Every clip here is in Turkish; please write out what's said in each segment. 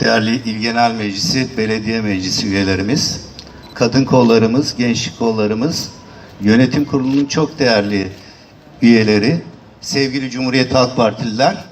Değerli İl Genel Meclisi, Belediye Meclisi üyelerimiz, kadın kollarımız, gençlik kollarımız, yönetim kurulunun çok değerli üyeleri, sevgili Cumhuriyet Halk Partililer,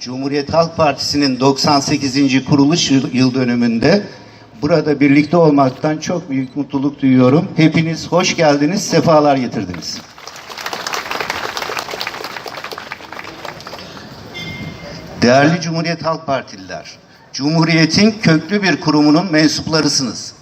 Cumhuriyet Halk Partisi'nin 98. kuruluş yıl dönümünde burada birlikte olmaktan çok büyük mutluluk duyuyorum. Hepiniz hoş geldiniz, sefalar getirdiniz. Değerli Cumhuriyet Halk Partililer, Cumhuriyet'in köklü bir kurumunun mensuplarısınız.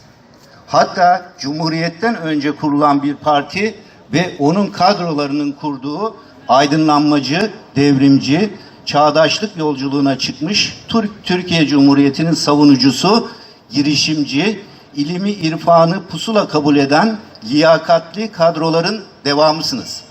Hatta Cumhuriyet'ten önce kurulan bir parti ve onun kadrolarının kurduğu aydınlanmacı, devrimci, çağdaşlık yolculuğuna çıkmış Türk Türkiye Cumhuriyeti'nin savunucusu, girişimci, ilimi irfanı pusula kabul eden liyakatli kadroların devamısınız.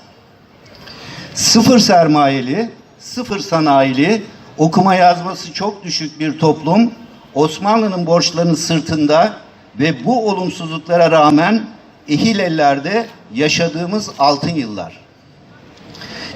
Sıfır sermayeli, sıfır sanayili, okuma yazması çok düşük bir toplum, Osmanlı'nın borçlarının sırtında ve bu olumsuzluklara rağmen ehil ellerde yaşadığımız altın yıllar.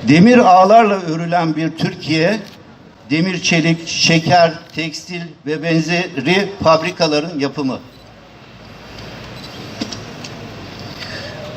Demir ağlarla örülen bir Türkiye, demir çelik, şeker, tekstil ve benzeri fabrikaların yapımı.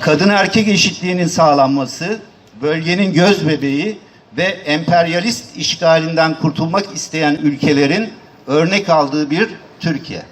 Kadın erkek eşitliğinin sağlanması, bölgenin göz bebeği ve emperyalist işgalinden kurtulmak isteyen ülkelerin örnek aldığı bir Türkiye.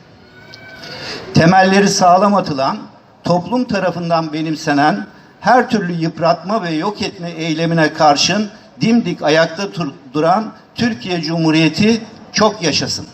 Temelleri sağlam atılan, toplum tarafından benimsenen her türlü yıpratma ve yok etme eylemine karşın dimdik ayakta dur- duran Türkiye Cumhuriyeti çok yaşasın.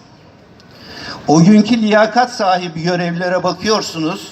O günkü liyakat sahibi görevlilere bakıyorsunuz,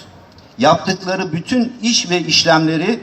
yaptıkları bütün iş ve işlemleri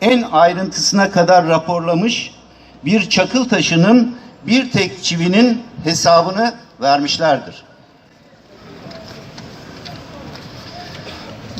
en ayrıntısına kadar raporlamış, bir çakıl taşının bir tek çivinin hesabını vermişlerdir.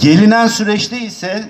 Gelinen süreçte ise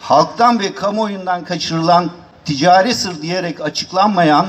halktan ve kamuoyundan kaçırılan ticari sır diyerek açıklanmayan,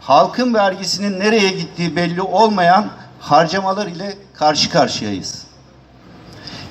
halkın vergisinin nereye gittiği belli olmayan harcamalar ile karşı karşıyayız.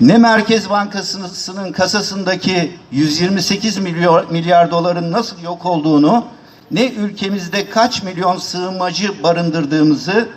Ne Merkez Bankası'nın kasasındaki 128 milyar, milyar doların nasıl yok olduğunu, ne ülkemizde kaç milyon sığınmacı barındırdığımızı,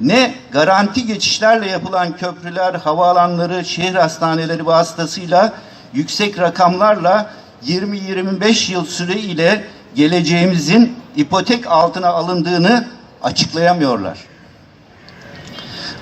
ne garanti geçişlerle yapılan köprüler, havaalanları, şehir hastaneleri vasıtasıyla yüksek rakamlarla 20-25 yıl süre ile geleceğimizin ipotek altına alındığını açıklayamıyorlar.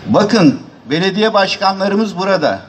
Bakın belediye başkanlarımız burada.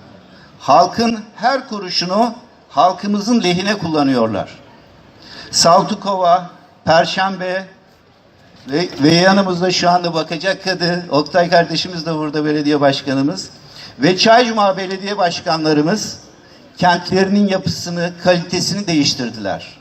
Halkın her kuruşunu halkımızın lehine kullanıyorlar. Saltukova, Perşembe ve, ve yanımızda şu anda bakacak kadı Oktay kardeşimiz de burada belediye başkanımız ve Çaycuma belediye başkanlarımız kentlerinin yapısını, kalitesini değiştirdiler.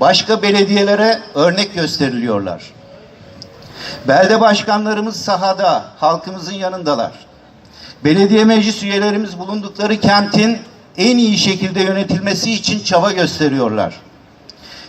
Başka belediyelere örnek gösteriliyorlar. Belde başkanlarımız sahada, halkımızın yanındalar. Belediye meclis üyelerimiz bulundukları kentin en iyi şekilde yönetilmesi için çaba gösteriyorlar.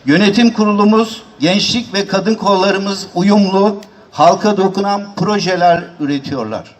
Yönetim kurulumuz, gençlik ve kadın kollarımız uyumlu, halka dokunan projeler üretiyorlar.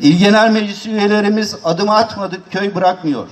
İl Genel Meclis üyelerimiz adım atmadık köy bırakmıyor.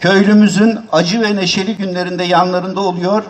Köylümüzün acı ve neşeli günlerinde yanlarında oluyor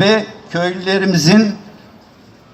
ve köylülerimizin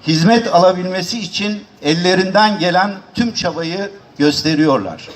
hizmet alabilmesi için ellerinden gelen tüm çabayı gösteriyorlar.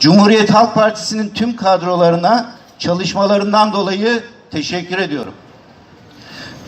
Cumhuriyet Halk Partisi'nin tüm kadrolarına çalışmalarından dolayı teşekkür ediyorum.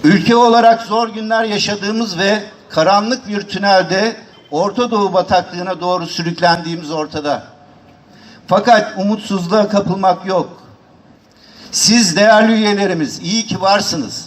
Ülke olarak zor günler yaşadığımız ve karanlık bir tünelde Orta Doğu bataklığına doğru sürüklendiğimiz ortada. Fakat umutsuzluğa kapılmak yok. Siz değerli üyelerimiz iyi ki varsınız.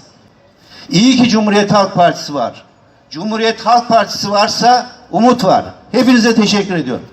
İyi ki Cumhuriyet Halk Partisi var. Cumhuriyet Halk Partisi varsa umut var. Hepinize teşekkür ediyorum.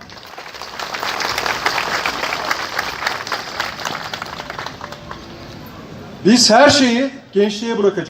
Biz her şeyi gençliğe bırakacağız.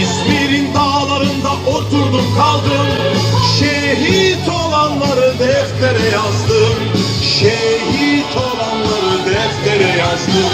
İzmir'in deftere yazdım. Şehit olanları deftere yazdım.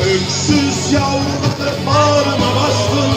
Öksüz yavruları bağrıma bastım.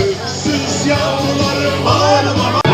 Öksüz yavruları bağrıma bastım.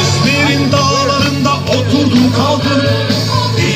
İzmir'in dağlarında oturdum kaldım.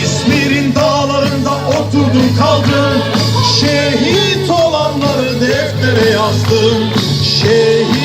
İzmir'in dağlarında oturdum kaldım. Şehit olanları deftere yazdım. Şehit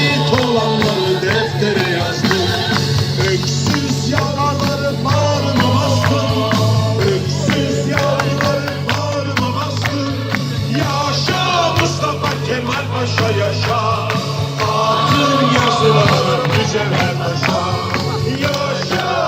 Yaşa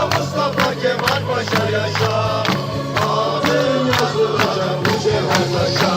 Mustafa Kemal Paşa yaşa Adın yazılacak mücevher taşa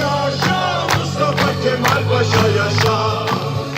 Yaşa Mustafa Kemal Paşa yaşa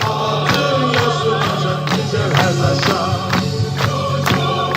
Adın yazılacak mücevher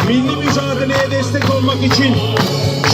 milli mücadeleye destek olmak için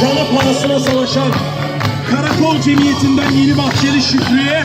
canı parasına savaşan Karakol Cemiyeti'nden Yeni Bahçeli Şükrü'ye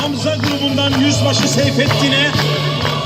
Hamza grubundan Yüzbaşı Seyfettin'e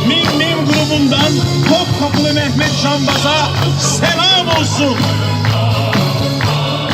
Mim Mim grubundan Topkapılı Mehmet Canbaz'a selam olsun.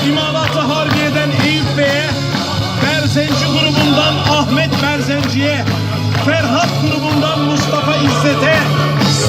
İmalatı Harbiye'den Eyüp Bey'e Berzenci grubundan Ahmet Berzenci'ye Ferhat grubundan Mustafa İzzet'e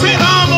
selam